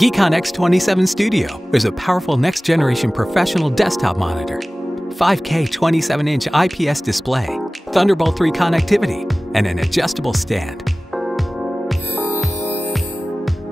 Geekon X27 Studio is a powerful next-generation professional desktop monitor, 5K 27-inch IPS display, Thunderbolt 3 connectivity, and an adjustable stand.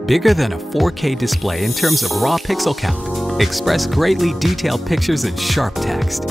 Bigger than a 4K display in terms of raw pixel count, express greatly detailed pictures and sharp text.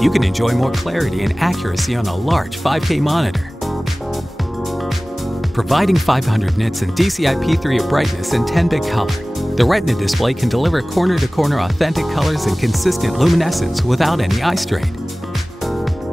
You can enjoy more clarity and accuracy on a large 5K monitor. Providing 500 nits and DCI-P3 of brightness and 10-bit color, the Retina display can deliver corner-to-corner -corner authentic colors and consistent luminescence without any eye strain.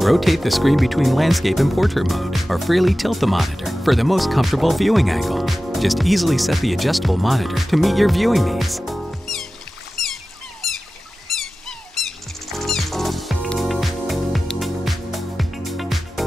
Rotate the screen between landscape and portrait mode, or freely tilt the monitor for the most comfortable viewing angle. Just easily set the adjustable monitor to meet your viewing needs.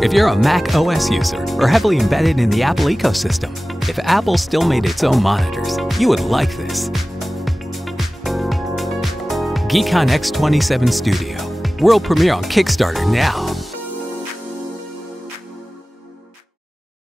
If you're a Mac OS user or heavily embedded in the Apple ecosystem, if Apple still made its own monitors, you would like this. Geekon X27 Studio. World premiere on Kickstarter now.